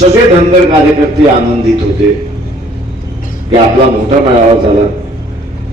सगळे धनगर कार्यकर्ते आनंदित होते. की आपला मोठा मेळावा झाला.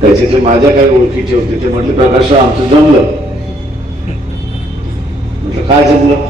त्याच्यातले माझ्या काही ओळखीचे होते ते म्हटले प्रकाश आमचं जमलं. म्हटलं काय जमलं?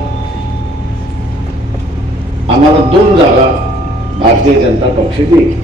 आम्हाला दोन जागा भारतीय जनता पक्ष देईल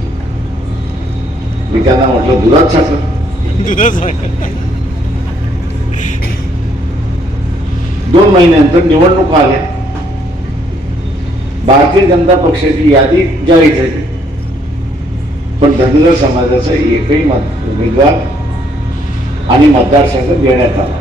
मी त्यांना म्हटलं दुधात साखर. दोन महिन्यानंतर निवडणुका आल्या. भारतीय जनता पक्षाची यादी जाहीर झाली. पण धनगर समाजाचा एकही मत उमेदवार आणि मतदारसंघ देण्यात आला.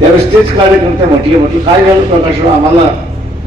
त्यावेळेस तेच कार्यकर्ते म्हटले म्हटलं काय झालं प्रकाशराव आम्हाला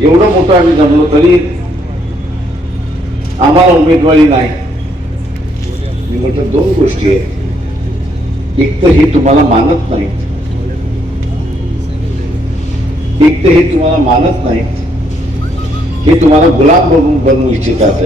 एवढं मोठं आम्ही जमलो तरी आम्हाला उमेदवारी नाही. मी म्हटलं दोन गोष्टी आहेत. एक तर ही तुम्हाला मानत नाहीत. एक तर हे तुम्हाला मानत नाहीत. हे तुम्हाला गुलाम बनवून बनवू इच्छितात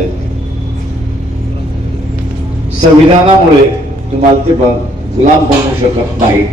संविधानामुळे तुम्हाला ते बन- गुलाम बनवू शकत नाहीत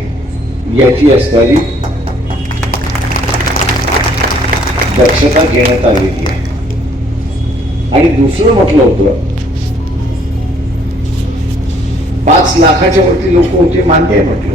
याची असणारी दक्षता घेण्यात आलेली आहे. आणि दुसरं म्हटलं होतं पाच लाखाच्या वरती लोक होते मान्य आहे म्हटलं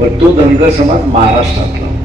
पण तो धनगर समाज महाराष्ट्रातला होता.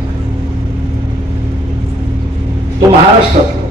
तो महाराष्ट्रातला होता.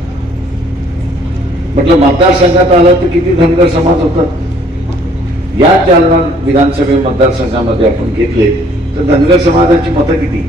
म्हटलं मतदारसंघात आला तर किती धनगर समाज होतात या जालना विधानसभे मतदारसंघामध्ये आपण घेतले तर धनगर समाजाची मतं किती?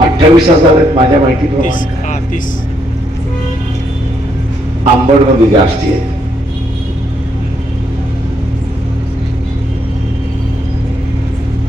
अठ्ठावीस हजार आहेत माझ्या माहितीप्रमाणे. तीस. आंबडमध्ये जास्ती आहेत.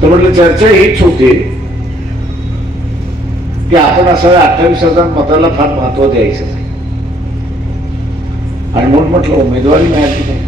तर म्हटलं चर्चा हीच होते. की आपण असं अठ्ठावीस हजार मताला फार महत्त्व द्यायचं नाही. आणि म्हणून म्हटलं उमेदवारी मिळाली नाही.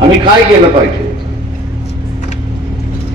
आम्ही काय केलं पाहिजे?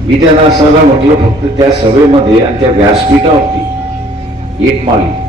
मी त्यांना असं म्हटलं फक्त त्या सभेमध्ये आणि त्या व्यासपीठावरती एक माली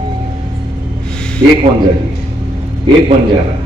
एक मंजारी एक मंजारा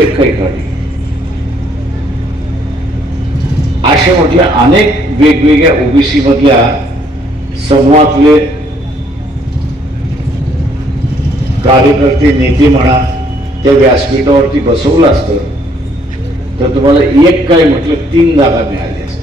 एक कैकाडी. असे म्हटल्या अनेक वेगवेगळ्या ओबीसी मधल्या समूहातले कार्यकर्ते नेते म्हणा त्या व्यासपीठावरती बसवलं असतं तर तुम्हाला एक काय म्हटलं तीन जागा मिळाल्या असत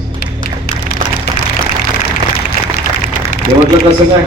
ते म्हटलं कसं काय?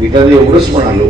मी त्याला एवढंच म्हणालो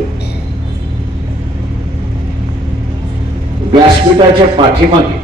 व्यासपीठाच्या पाठीमागे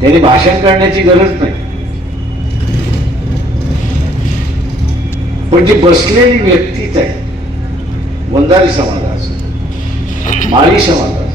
त्यांनी भाषण करण्याची गरज नाही. पण जी बसलेली व्यक्तीच आहे वंजारी समाजाचं माळी समाजाचं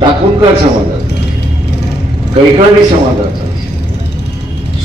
टाकुणकर समाजाचं कैकाडी समाजाचं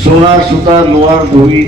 सोनार सुतार लोहार धोई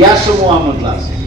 या समूहामधला असेल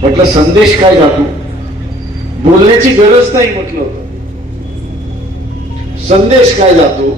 म्हटलं संदेश काय जातो? बोलण्याची गरज नाही म्हटलं. होतं संदेश काय जातो?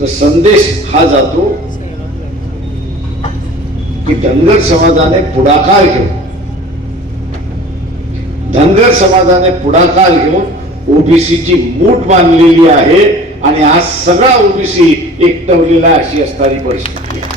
तर संदेश हा जातो की धनगर समाजाने पुढाकार घेऊन धनगर समाजाने पुढाकार घेऊन ओबीसीची मूठ बांधलेली आहे आणि आज सगळा ओबीसी एकटवलेला अशी असणारी परिस्थिती आहे.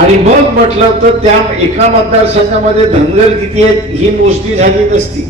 आणि मग म्हटलं तर त्या एका मतदारसंघामध्ये धनगर किती आहेत ही मोजणी झाली नसती.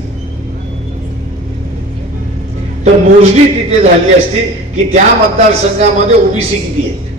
तर मोजणी तिथे झाली असती की त्या मतदारसंघामध्ये ओबीसी किती आहेत.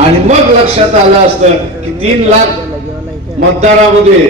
आणि मग लक्षात आलं असतं की तीन लाख मतदारामध्ये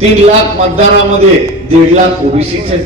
तीन लाख मतदारामध्ये दीड लाख ओबीसीचे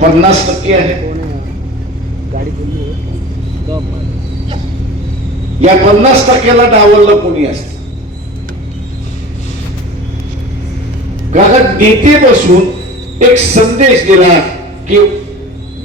पन्नास टक्के आहे. या पन्नास टक्क्याला डावललं कोणी असत? कारण नेते बसून एक संदेश दिला की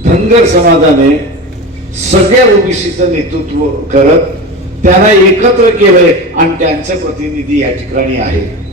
धनगर समाजाने सगळ्या ओबीसीचं नेतृत्व करत त्यांना एकत्र केलंय आणि त्यांचे प्रतिनिधी या ठिकाणी आहे.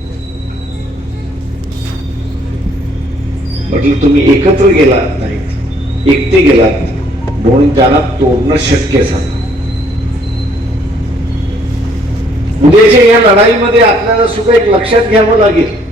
म्हटलं तुम्ही एकत्र गेलात नाहीत. एकटे गेलात. म्हणून त्यांना तोडणं शक्य झालं. उद्याच्या या लढाईमध्ये आपल्याला सुद्धा एक लक्षात घ्यावं लागेल.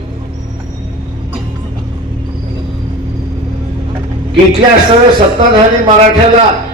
की इथल्या असणाऱ्या सत्ताधारी मराठ्याला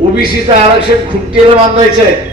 ओबीसीचं आरक्षण खुंटीला आहे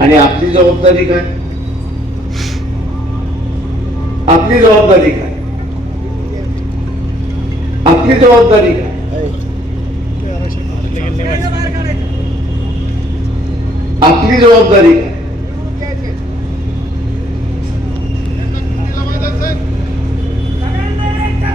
आणि आपली जबाबदारी काय? आपली जबाबदारी काय? आपली जबाबदारी काय? आपली जबाबदारी काय?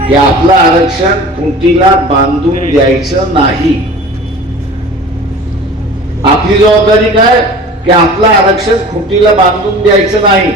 की आपलं आरक्षण खुंटीला बांधून द्यायचं नाही. आपली जबाबदारी काय? की आपलं आरक्षण खुंटीला बांधून द्यायचं नाही.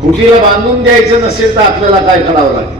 खुंटीला बांधून द्यायचं नसेल तर आपल्याला काय करावं लागेल?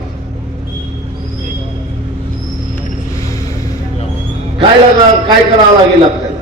काय लागा काय करावं लागेल आपल्याला?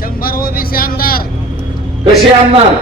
शंभर ओबीसी आमदार. कसे आणणार?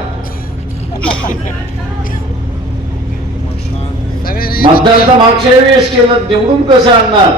मतदान तर मागच्या वेळेस केलं निवडून कसं आणणार?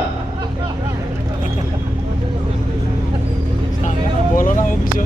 बोला ना ओबीसी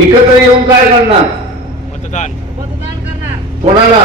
एकत्र येऊन काय करणार? मतदान. कोणाला?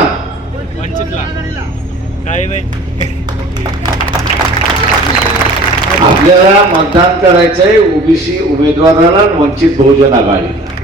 वंचितला. काही नाही. आपल्याला मतदान करायचंय ओबीसी उमेदवाराला आणि वंचित बहुजन आघाडीला.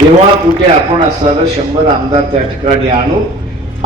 तेव्हा कुठे आपण असणारं शंभर आमदार त्या ठिकाणी आणू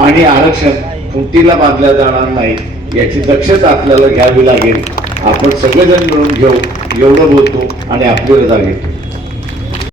आणि आरक्षण खुंटीला बांधल्या जाणार नाही याची दक्षता आपल्याला घ्यावी लागेल. आपण सगळेजण मिळून घेऊ एवढं बोलतो आणि आपली रजा घेतो.